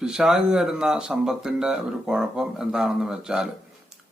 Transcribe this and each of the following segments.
പിശാജ് തരുന്ന സമ്പത്തിന്റെ ഒരു കുഴപ്പം എന്താണെന്ന് വെച്ചാൽ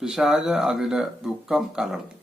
പിശാജ് അതിൽ ദുഃഖം കലർത്തും.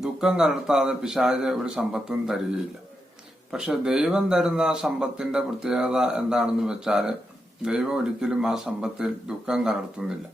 ദുഃഖം കലർത്താതെ പിശാജ് ഒരു സമ്പത്തും തരികയില്ല. പക്ഷെ ദൈവം തരുന്ന സമ്പത്തിന്റെ പ്രത്യേകത എന്താണെന്ന് വെച്ചാൽ ദൈവം ഒരിക്കലും ആ സമ്പത്തിൽ ദുഃഖം കലർത്തുന്നില്ല.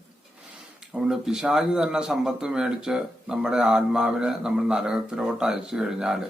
അതുകൊണ്ട് പിശാജ് തന്നെ സമ്പത്ത് മേടിച്ച് നമ്മുടെ ആത്മാവിനെ നമ്മൾ നരകത്തിലോട്ട് അയച്ചു കഴിഞ്ഞാൽ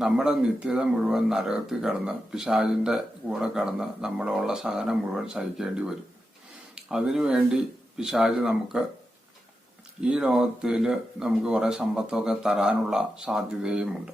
നമ്മുടെ നിത്യത മുഴുവൻ നരകത്തിൽ കടന്ന് പിശാചിന്റെ കൂടെ കടന്ന് നമ്മളുള്ള സഹനം മുഴുവൻ സഹിക്കേണ്ടി വരും. അതിനുവേണ്ടി പിശാജ് നമുക്ക് ഈ ലോകത്തിൽ നമുക്ക് കുറെ സമ്പത്തൊക്കെ തരാനുള്ള സാധ്യതയുമുണ്ട്.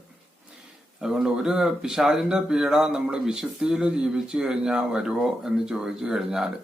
അതുകൊണ്ട് ഒരു പിശാചിന്റെ പീഡ നമ്മൾ വിശുദ്ധിയിൽ ജീവിച്ചു കഴിഞ്ഞാൽ വരുമോ എന്ന് ചോദിച്ചു കഴിഞ്ഞാൽ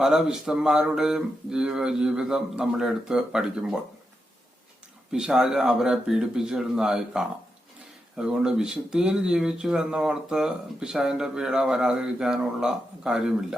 പല വിശുദ്ധന്മാരുടെയും ജീവ ജീവിതം നമ്മളെടുത്ത് പഠിക്കുമ്പോൾ പിശാജ് അവരെ പീഡിപ്പിച്ചിരുന്നതായി കാണാം. അതുകൊണ്ട് വിശുദ്ധിയിൽ ജീവിച്ചു എന്നോർത്ത് പിശാചിന്റെ പീഡ വരാതിരിക്കാനുള്ള കാര്യമില്ല.